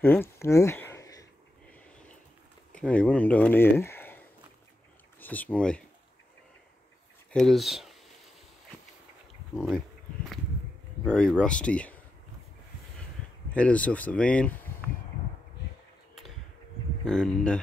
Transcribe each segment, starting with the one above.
Okay, what I'm doing here, this is my headers, my very rusty headers off the van, and uh,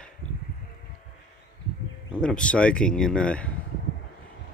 I've got them soaking in a,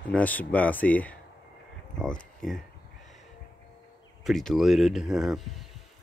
an acid bath here. Oh, yeah, pretty diluted. Uh,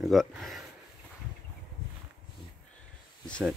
I got what's that?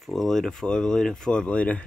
Four litre, five litre, five litre.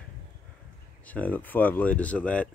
So I've got five litres of that.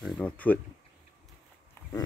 And I put uh,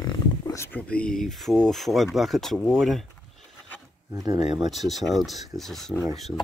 that's probably four, or five buckets of water. I don't know how much this holds because it's not actually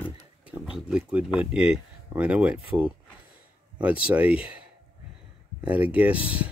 it comes with liquid, but yeah, I mean I went full. I'd say at a guess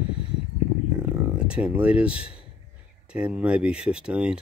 uh, 10 litres, 10 maybe 15.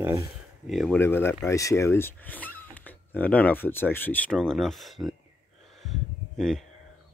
So yeah, whatever that ratio is. I don't know if it's actually strong enough. That, yeah,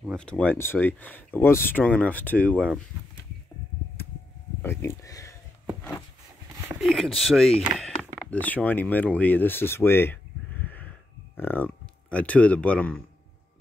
we'll have to wait and see. It was strong enough to, um, I can, you can see the shiny metal here. This is where um, uh, two of the bottom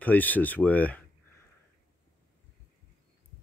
pieces were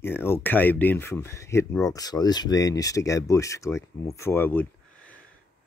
you know, all caved in from hitting rocks. Like this van used to go bush collecting more firewood.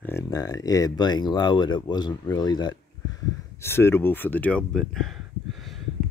And uh, yeah, being lowered, it wasn't really that suitable for the job. But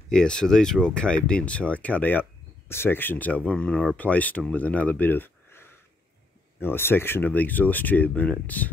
yeah, so these were all caved in. So I cut out sections of them and I replaced them with another bit of you know, a section of exhaust tube. And it's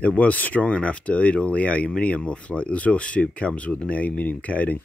it was strong enough to eat all the aluminium off. Like the exhaust tube comes with an aluminium coating.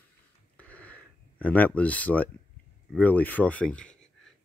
And that was like really frothing.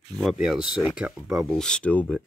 You might be able to see a couple of bubbles still, but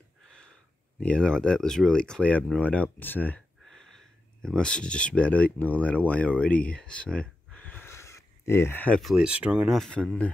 yeah, that, that was really clouding right up. So it must have just about eaten all that away already. So yeah, hopefully it's strong enough. And uh,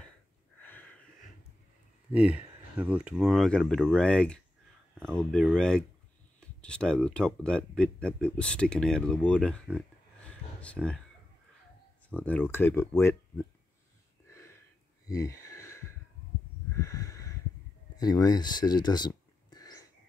yeah, have a look tomorrow. I got a bit of rag, a little bit of rag, just over the top of that bit. That bit was sticking out of the water. So thought that'll keep it wet. But, yeah. Anyway, I said it doesn't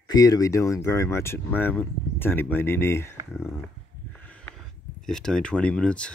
appear to be doing very much at the moment. It's only been in here uh, 15, 20 minutes.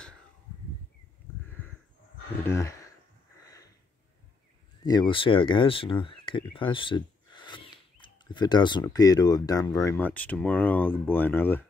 But uh, yeah, we'll see how it goes and I'll keep you posted. If it doesn't appear to have done very much tomorrow, I'll buy another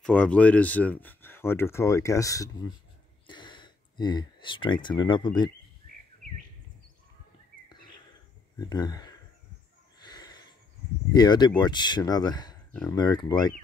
five litres of hydrochloric acid and yeah, strengthen it up a bit. And, uh, yeah, I did watch another American Blake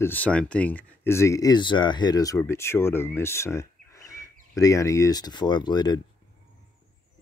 did the same thing. His, his uh, headers were a bit shorter than this, so, but he only used a five litre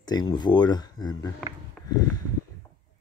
thing with water, and uh,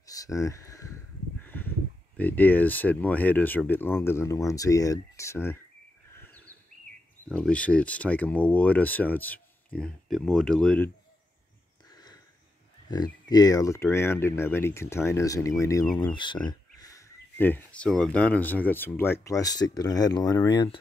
so. But yeah, as I said, my headers are a bit longer than the ones he had, so obviously it's taken more water, so it's yeah, a bit more diluted. And yeah, I looked around, didn't have any containers anywhere near long enough, so yeah, so all I've done is I got some black plastic that I had lying around,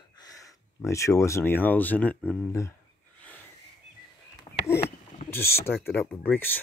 made sure there wasn't any holes in it, and uh, just stacked it up with bricks.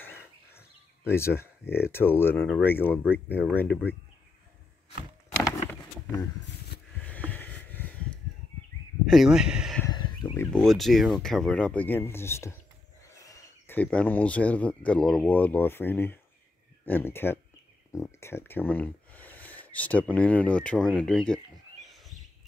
These are yeah taller than a regular brick, they're a render brick. Uh, anyway, got my boards here, I'll cover it up again just to keep animals out of it. Got a lot of wildlife in here. And the cat. The cat coming and stepping in it or trying to drink it.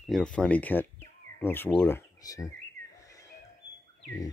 You got a funny cat. Loves water. So, yeah.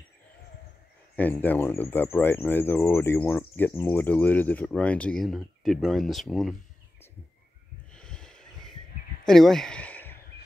And don't want it evaporating either, or do you want it getting more diluted if it rains again? It did rain this morning. So. Anyway,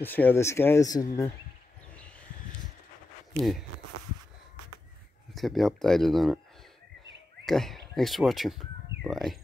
let's see how this goes, and uh, yeah keep you updated on it. Okay, thanks for watching. Bye.